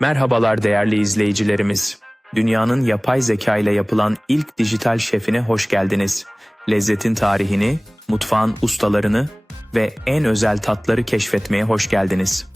Merhabalar değerli izleyicilerimiz. Dünyanın yapay zeka ile yapılan ilk dijital şefine hoş geldiniz. Lezzetin tarihini, mutfağın ustalarını ve en özel tatları keşfetmeye hoş geldiniz.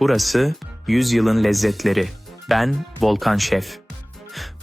Burası 100 yılın lezzetleri. Ben Volkan Şef.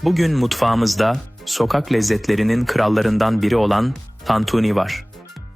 Bugün mutfağımızda sokak lezzetlerinin krallarından biri olan tantuni var.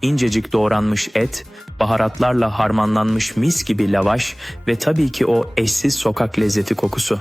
İncecik doğranmış et, baharatlarla harmanlanmış mis gibi lavaş ve tabii ki o eşsiz sokak lezzeti kokusu.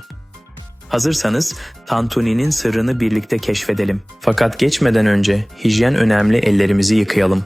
Hazırsanız tantuninin sırrını birlikte keşfedelim. Fakat geçmeden önce hijyen önemli ellerimizi yıkayalım.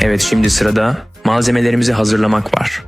Evet şimdi sırada malzemelerimizi hazırlamak var.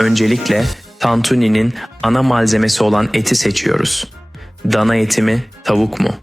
Öncelikle tantuninin ana malzemesi olan eti seçiyoruz. Dana eti mi, tavuk mu?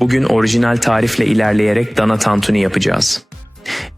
Bugün orijinal tarifle ilerleyerek dana tantuni yapacağız.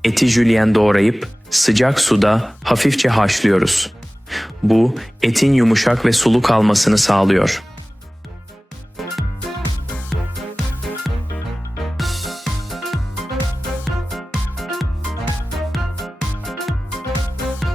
Eti jülyen doğrayıp sıcak suda hafifçe haşlıyoruz. Bu etin yumuşak ve sulu kalmasını sağlıyor.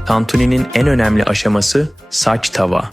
Tantuninin en önemli aşaması saç tava.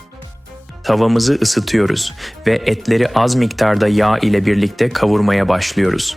Tavamızı ısıtıyoruz ve etleri az miktarda yağ ile birlikte kavurmaya başlıyoruz.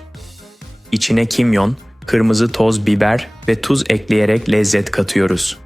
İçine kimyon, kırmızı toz biber ve tuz ekleyerek lezzet katıyoruz.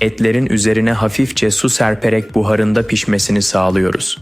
Etlerin üzerine hafifçe su serperek buharında pişmesini sağlıyoruz.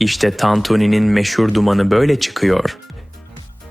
İşte tantuninin meşhur dumanı böyle çıkıyor.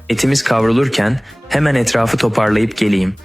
Etimiz kavrulurken hemen etrafı toparlayıp geleyim.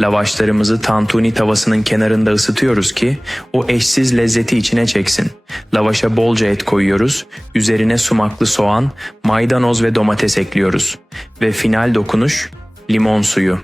Lavaşlarımızı tantuni tavasının kenarında ısıtıyoruz ki o eşsiz lezzeti içine çeksin. Lavaşa bolca et koyuyoruz, üzerine sumaklı soğan, maydanoz ve domates ekliyoruz. Ve final dokunuş limon suyu.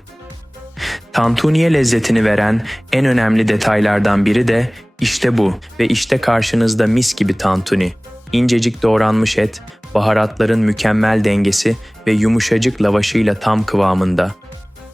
Tantuniye lezzetini veren en önemli detaylardan biri de işte bu ve işte karşınızda mis gibi tantuni. İncecik doğranmış et, baharatların mükemmel dengesi ve yumuşacık lavaşıyla tam kıvamında.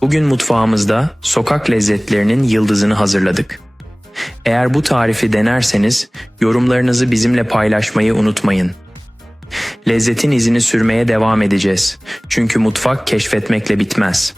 Bugün mutfağımızda sokak lezzetlerinin yıldızını hazırladık. Eğer bu tarifi denerseniz yorumlarınızı bizimle paylaşmayı unutmayın. Lezzetin izini sürmeye devam edeceğiz. Çünkü mutfak keşfetmekle bitmez.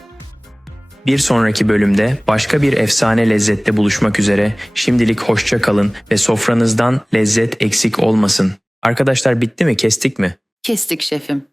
Bir sonraki bölümde başka bir efsane lezzette buluşmak üzere. Şimdilik hoşça kalın ve sofranızdan lezzet eksik olmasın. Arkadaşlar bitti mi? Kestik mi? Kestik şefim.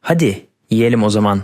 Hadi yiyelim o zaman.